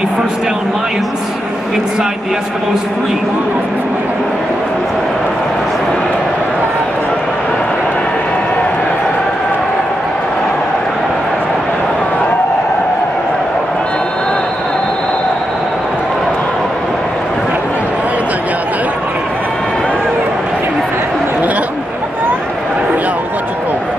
the first down Lions inside the Eskimos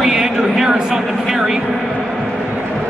three. Harris on the carry.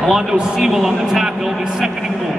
Alondo Siebel on the tackle, the second and goal.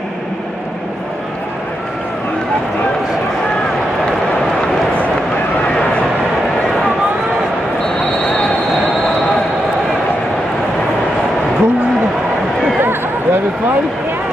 Ja, wir fahren? Ja.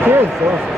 Okay, so.